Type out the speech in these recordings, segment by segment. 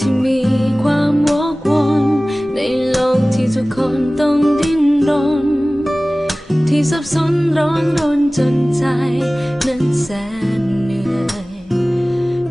ที่มีความวกวนในโลกที่ทุกคนต้องดิ้นรน ที่สับสนร้อนรนจนใจนั้นแสนเหนื่อย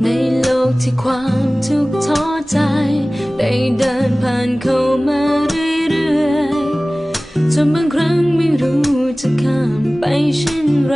ในโลกที่ความทุกข์ท้อใจ ได้เดินผ่านเข้ามาเรื่อยๆจนบางครั้งไม่รู้จะข้ามไปเช่นไร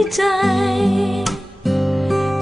ในใจ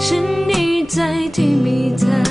ฉันดีใจที่มีเธอ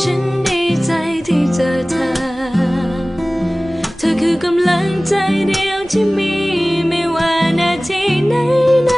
ฉันดีใจที่เจอเธอ เธอคือกำลังใจเดียวที่มีไม่ว่านาทีไหนไหน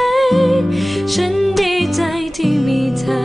ๆฉันดีใจที่มีเธอ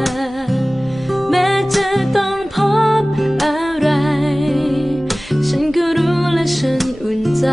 แม้จะต้องพบอะไร ฉันก็รู้และฉันอุ่นใจ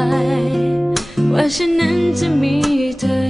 ว่าฉันนั้นจะมีเธอ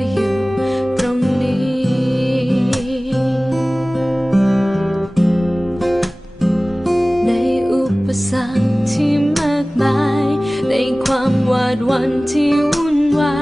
ปสรรคที่มากมาย ในความหวาดวันที่วุ่นวา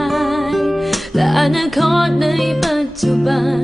ย และอนาคตในปัจจุบัน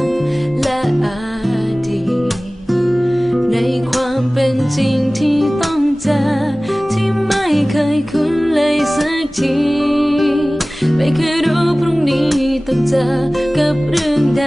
และอดีต ในความเป็นจริงที่ต้องเจอ ที่ไม่เคยคุ้นเลยสักที ไม่เคยรู้พรุ่งนี้ต้องเจอกับเรื่องใด